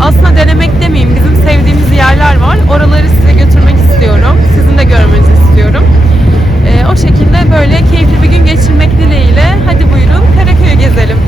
aslında denemek demeyeyim. Bizim sevdiğimiz yerler var. Oraları size götürmek istiyorum. Sizin de görmenizi istiyorum. Ee, o şekilde böyle keyifli bir gün geçirmek dileğiyle hadi buyurun Karaköy'ü gezelim.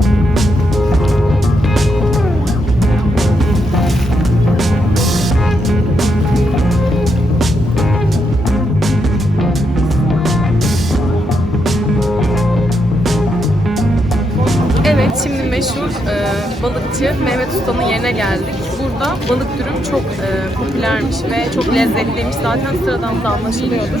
Balıkçı Mehmet Usta'nın yerine geldik. Burada balık dürüm çok e, popülermiş ve çok lezzetliymiş. Zaten sıradan da anlaşılıyordur.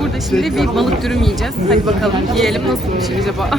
Burada şimdi bir balık dürüm yiyeceğiz. Hadi bakalım yiyelim nasılmış acaba?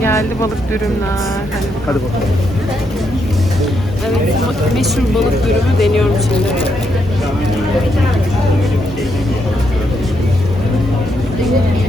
Geldi balık dürümler. Hadi. Hadi bakalım. Meşhur balık dürümü deniyorum şimdi.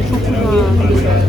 Çok güzel.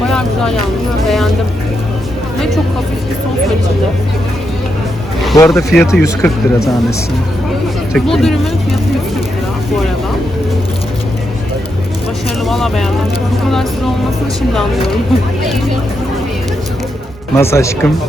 Bayağı güzel yalnız. Beğendim. Ve çok hafif bir sos var içinde. Bu arada fiyatı 140 lira tanesi. Tek Bu dürüm. dürümün fiyatı 140 lira bu arada. Başarılı valla beğendim. Bu kadar sıra olmasını şimdi anlıyorum. Nasıl aşkım?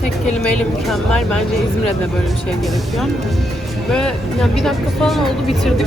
Tek kelimeyle mükemmel. Bence İzmir'de böyle bir şey gerekiyor. Böyle yani bir dakika falan oldu bitirdik.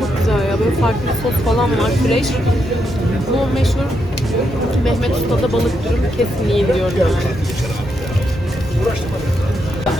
Çok güzel ya. Böyle farklı sos falan var. Fresh. Bu meşhur Mehmet Usta'da balık dürüm kesin yiyin diyorum yani.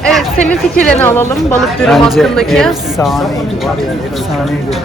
Evet, senin fikirlerini alalım balık dürüm hakkındaki. efsaneydi var ya efsaneydi.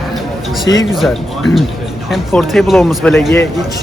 Şeyi güzel. Hem portable olması böyle ye iç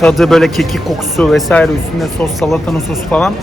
tadı böyle kekik kokusu vesaire üstünde sos salatanın sosu falan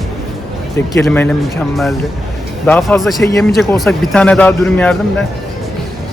tek kelimeyle mükemmeldi. Daha fazla şey yemeyecek olsak bir tane daha dürüm yerdim de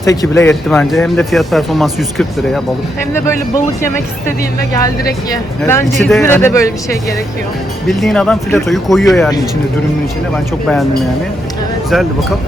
teki bile yetti bence. Hem de fiyat performans 140 liraya balık. Hem de böyle balık yemek istediğinde gel direkt ye. Evet, Bence içi de yani- de böyle bir şey gerekiyor. Bildiğin adam filetoyu koyuyor yani içine dürümün içine. Ben çok beğendim yani. Evet. Güzeldi bakalım.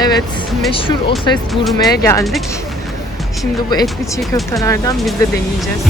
Evet, meşhur o ses gurmeye geldik. Şimdi bu etli çiğ köftelerden biz de deneyeceğiz.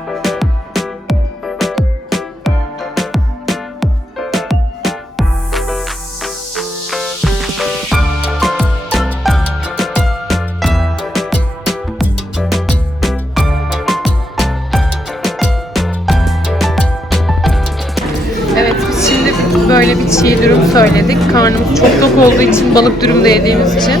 Karnımız çok tok olduğu için balık dürüm de yediğimiz için.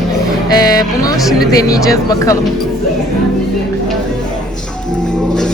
Ee, bunu şimdi deneyeceğiz bakalım.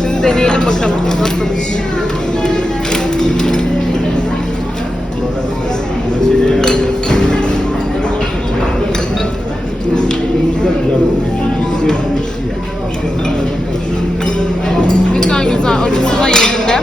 Şimdi deneyelim bakalım nasılmış. Güzel güzel, acısı da yerinde.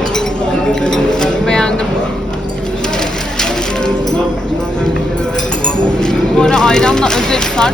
Ayranla özel sar.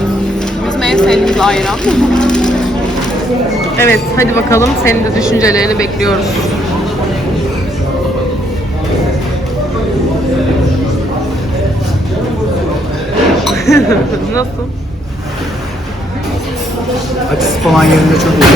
Bizim en sevdiğimiz ayran. evet, hadi bakalım senin de düşüncelerini bekliyoruz. Nasıl? Acısı falan yerinde çok iyi.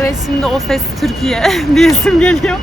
Evet şimdi o ses Türkiye diyesim geliyor.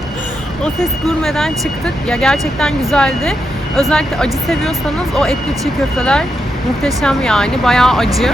O ses gurmeden çıktık. Ya gerçekten güzeldi. Özellikle acı seviyorsanız o etli çiğ köfteler muhteşem yani. Bayağı acı.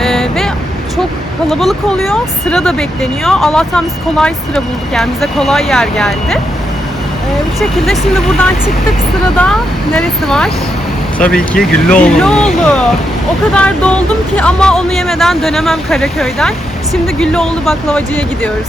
Ee, ve çok kalabalık oluyor. Sıra da bekleniyor. Allah'tan biz kolay sıra bulduk. Yani bize kolay yer geldi. Ee, bu şekilde şimdi buradan çıktık. Sırada neresi var? Tabii ki Güllüoğlu. Güllüoğlu. O kadar doldum ki ama onu yemeden dönemem Karaköy'den. Şimdi Güllüoğlu baklavacıya gidiyoruz.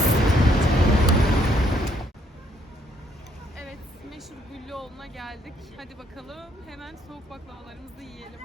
Evet, meşhur Güllüoğlu'na geldik. Hadi bakalım hemen soğuk baklavalarımızı yiyelim.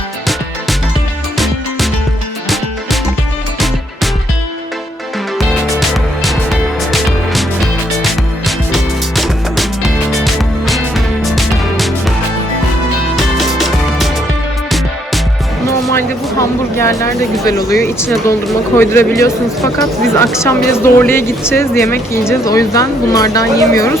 Hamburgerler de güzel oluyor. İçine dondurma koydurabiliyorsunuz. Fakat biz akşam bir zorluya gideceğiz. Yemek yiyeceğiz. O yüzden bunlardan yemiyoruz.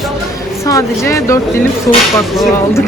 Sadece 4 dilim soğuk baklava aldık.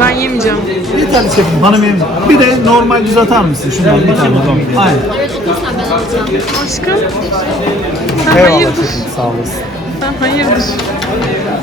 Ben yemeyeceğim. Bir tane çekin bana benim. Bir de normal düz atar mısın şundan bir tane? Aynen. Aşkım. Sen Eyvallah hayırdır? sağ olasın. Sen hayırdır?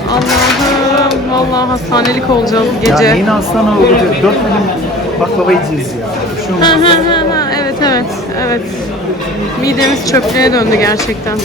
Allah'ım. Vallahi hastanelik olacağız Ya gece. neyin aslanı oldu? Dört dilim baklava yiyeceğiz ya. Şu Hı hı hı hı. evet evet evet. Midemiz çöplüğe döndü gerçekten.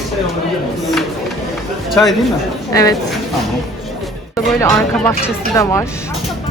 çay değil mi? Evet. Tamam. Böyle arka bahçesi de var.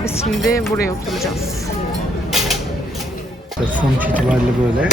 Biz şimdi buraya oturacağız. Sonuç itibariyle böyle.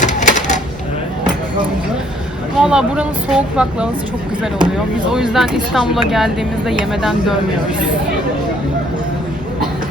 Valla buranın soğuk baklavası çok güzel oluyor. Biz o yüzden İstanbul'a geldiğimizde yemeden dönmüyoruz.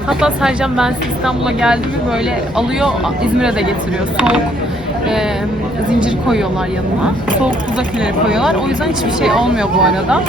Hatta Sercan ben İstanbul'a geldiğimi böyle alıyor İzmir'e de getiriyor. Soğuk e, zincir koyuyorlar yanına. Soğuk buz aküleri koyuyorlar. O yüzden hiçbir şey olmuyor bu arada.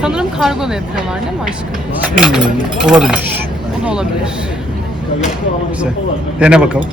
Sanırım kargo da yapıyorlar değil mi aşkım? Bilmiyorum. Olabilir. O da olabilir. Güzel. Dene bakalım.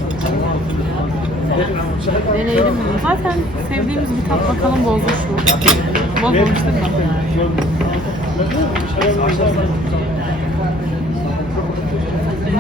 Deneyelim bunu. Zaten sevdiğimiz bir tat bakalım bozmuş mu? Bozmamış değil mi?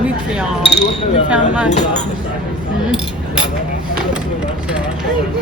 Mük ya. Mükemmel.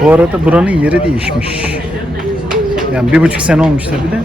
Bu arada buranın yeri değişmiş. Yani bir buçuk sene olmuş tabii de.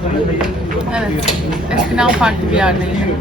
Evet. Eskiden farklı bir yerdeydim.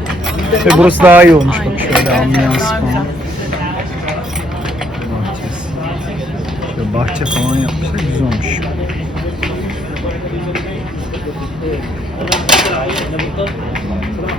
Ve burası daha iyi olmuş Aynen. bak şöyle Evet, ambiyans daha falan. Bahçesi. Şöyle bahçe falan yapmışlar güzel olmuş.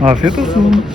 Afiyet olsun.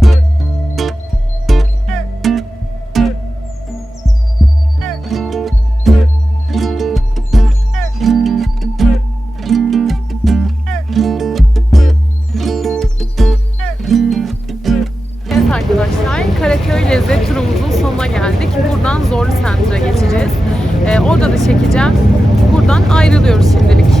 Ayrılıyoruz şimdilik.